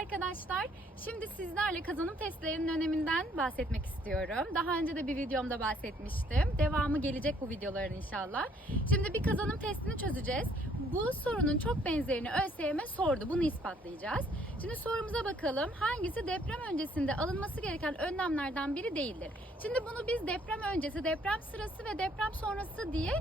arkadaşlar. Şimdi sizlerle kazanım testlerinin öneminden bahsetmek istiyorum. Daha önce de bir videomda bahsetmiştim. Devamı gelecek bu videoların inşallah. Şimdi bir kazanım testini çözeceğiz. Bu sorunun çok benzerini ÖSYM sordu. Bunu ispatlayacağız. Şimdi sorumuza bakalım. Hangisi deprem öncesinde alınması gereken önlemlerden biri değildir? Şimdi bunu biz deprem öncesi, deprem sırası ve deprem sonrası diye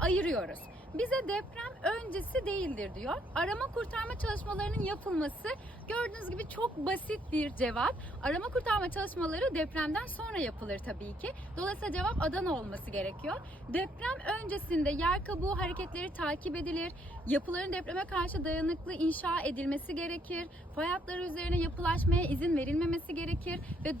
ayırıyoruz. Bize deprem öncesi değildir diyor. Arama kurtarma çalışmalarının yapılması gördüğünüz gibi çok basit bir cevap. Arama kurtarma çalışmaları depremden sonra yapılır tabii ki. Dolayısıyla cevap Adana olması gerekiyor. Deprem öncesinde yer kabuğu hareketleri takip edilir. Yapıların depreme karşı dayanıklı inşa edilmesi gerekir. Fay hatları üzerine yapılaşmaya izin verilmemesi gerekir ve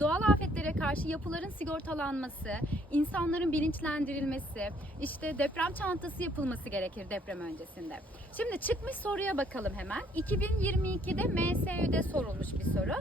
doğal afetlere karşı yapıların sigortalanması, insanların bilinçlendirilmesi, işte deprem çantası yapılması gerekir deprem öncesinde. Şimdi çıkmış soruya bakalım hemen. 2022'de MSÜ'de sorulmuş bir soru.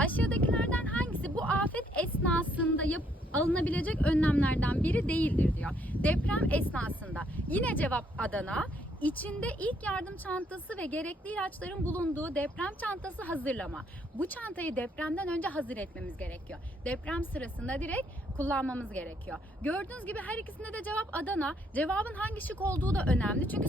Aşağıdakilerden hangisi bu afet esnasında yap alınabilecek önlemlerden biri değildir diyor. Deprem esnasında. Yine cevap Adana. İçinde ilk yardım çantası ve gerekli ilaçların bulunduğu deprem çantası hazırlama. Bu çantayı depremden önce hazır etmemiz gerekiyor. Deprem sırasında direkt kullanmamız gerekiyor. Gördüğünüz gibi her ikisinde de cevap Adana. Cevabın hangi şık olduğu da önemli. Çünkü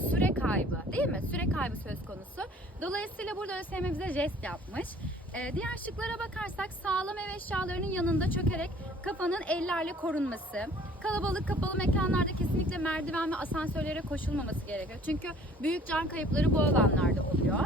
süre kaybı değil mi? Süre kaybı söz konusu. Dolayısıyla burada ÖSYM bize jest yapmış. Ee, diğer şıklara bakarsak sağlam ev eşyalarının yanında çökerek kafanın ellerle korunması. Kalabalık kapalı mekanlarda kesinlikle merdiven ve asansörlere koşulmaması gerekiyor. Çünkü büyük can kayıpları bu alanlarda oluyor.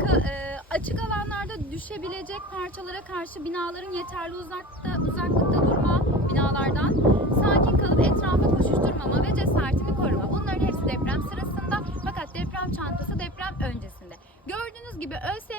Ka- e, açık alanlarda düşebilecek parçalara karşı binaların yeterli uzakta, uzaklıkta durma binalardan sakin kalıp etrafa koşuşturmama ve cesaretini koruma. Bunların hepsi deprem sırasında fakat deprem çantası deprem öncesinde. Gördüğünüz gibi bir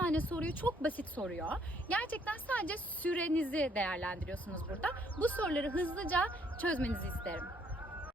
tane soruyu çok basit soruyor. Gerçekten sadece sürenizi değerlendiriyorsunuz burada. Bu soruları hızlıca çözmenizi isterim.